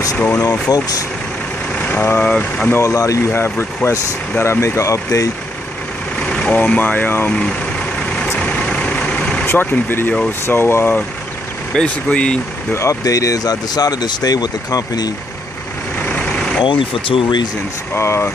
What's going on, folks? Uh, I know a lot of you have requests that I make an update on my um, trucking videos. So uh, basically, the update is I decided to stay with the company only for two reasons. Uh,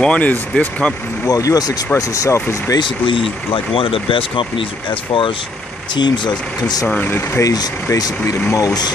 one is this company, well, US Xpress itself is basically like one of the best companies as far as teams are concerned. It pays basically the most.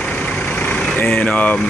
And um,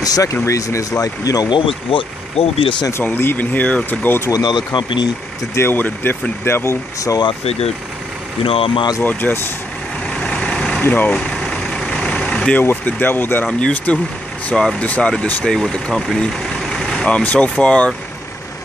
the second reason is like, you know, what was what what would be the sense on leaving here to go to another company to deal with a different devil? So I figured, you know, I might as well just, you know, deal with the devil that I'm used to. So I've decided to stay with the company. Um, so far,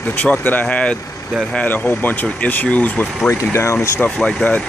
the truck that I had that had a whole bunch of issues with breaking down and stuff like that.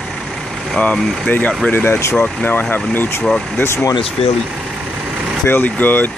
Um, they got rid of that truck. Now I have a new truck. This one is fairly, fairly good.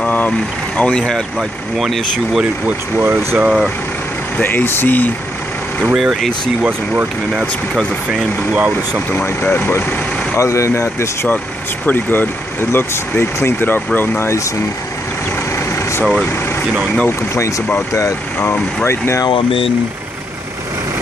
Um, I only had like one issue with it, which was uh, the AC. The rear AC wasn't working, and that's because the fan blew out or something like that. But other than that, this truck is pretty good. It looks they cleaned it up real nice, and so it, you know, no complaints about that. Um, right now, I'm in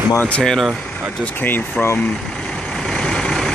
Montana. I just came from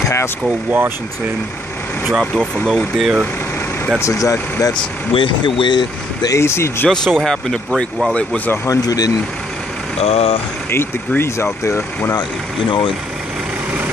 Pasco, Washington. Dropped off a load there. That's exact. That's where where the AC just so happened to break while it was 108 degrees out there when I, you know,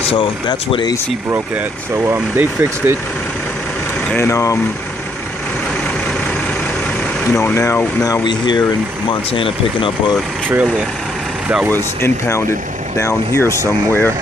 so that's the AC broke at. So um, they fixed it, and um, you know now now we here in Montana picking up a trailer that was impounded down here somewhere.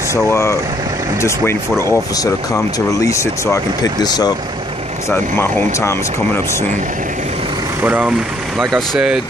So uh, I'm just waiting for the officer to come to release it so I can pick this up. Cause I, my home time is coming up soon. But um, like I said,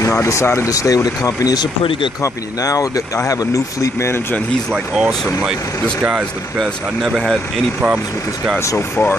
you know, I decided to stay with the company. It's a pretty good company. Now I have a new fleet manager, and he's like awesome. Like this guy is the best. I never had any problems with this guy so far.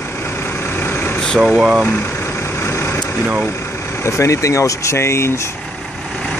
So um, you know, if anything else change,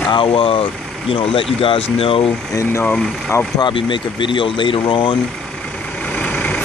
I'll uh, you know let you guys know, and um, I'll probably make a video later on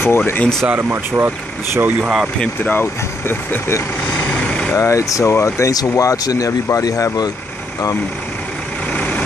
for the inside of my truck to show you how I pimped it out. All right, so uh, thanks for watching. Everybody have a um,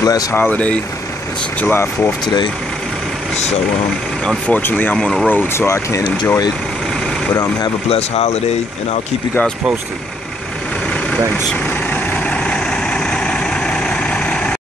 blessed holiday. It's July 4th today. So um, unfortunately, I'm on the road, so I can't enjoy it. But um, have a blessed holiday, and I'll keep you guys posted. Thanks.